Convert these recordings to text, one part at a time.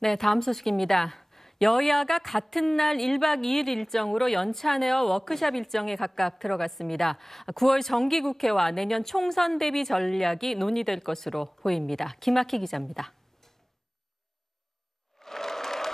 네, 다음 소식입니다. 여야가 같은 날 1박 2일 일정으로 연찬회와 워크샵 일정에 각각 들어갔습니다. 9월 정기국회와 내년 총선 대비 전략이 논의될 것으로 보입니다. 김학희 기자입니다.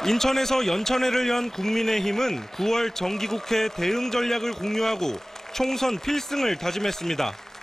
인천에서 연천회를 연 국민의힘은 9월 정기국회 대응 전략을 공유하고 총선 필승을 다짐했습니다.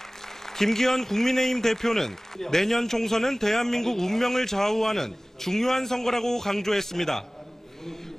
김기현 국민의힘 대표는 내년 총선은 대한민국 운명을 좌우하는 중요한 선거라고 강조했습니다.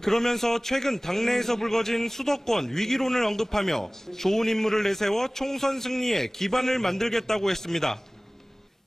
그러면서 최근 당내에서 불거진 수도권 위기론을 언급하며 좋은 인물을 내세워 총선 승리에 기반을 만들겠다고 했습니다.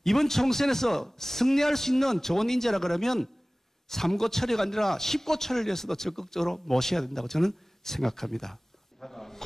이번 총선에서 승리할 수 있는 좋은 인재라 그러면 삼고 처리가 아니라 십고 처리를 위해서도 적극적으로 모셔야 된다고 저는 생각합니다.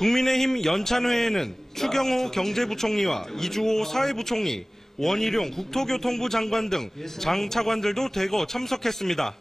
국민의힘 연찬회에는 추경호 경제부총리와 이주호 사회부총리, 원희룡 국토교통부 장관 등 장 차관들도 대거 참석했습니다.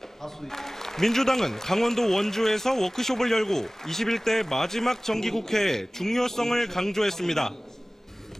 민주당은 강원도 원주에서 워크숍을 열고 21대 마지막 정기국회의 중요성을 강조했습니다.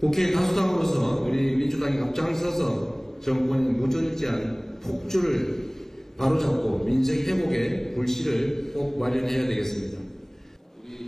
국회 다수당으로서 우리 민주당이 앞장서서 정권의 무전지한 폭주를 바로잡고 민생 회복의 불씨를 꼭 마련해야 되겠습니다.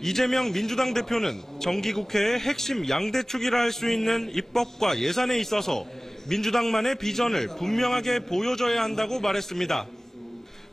이재명 민주당 대표는 정기국회의 핵심 양대축이라 할 수 있는 입법과 예산에 있어서 민주당만의 비전을 분명하게 보여줘야 한다고 말했습니다.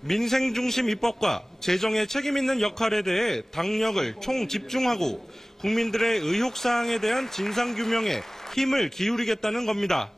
민생 중심 입법과 재정에 책임 있는 역할에 대해 당력을 총 집중하고 국민들의 의혹 사항에 대한 진상 규명에 힘을 기울이겠다는 겁니다.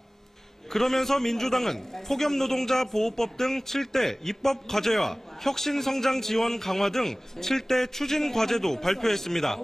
그러면서 민주당은 폭염노동자 보호법 등 7대 입법 과제와 혁신성장 지원 강화 등 7대 추진 과제도 발표했습니다.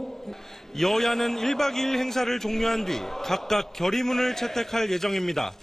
여야는 1박 2일 행사를 종료한 뒤 각각 결의문을 채택할 예정입니다.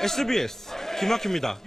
SBS 김학휘입니다.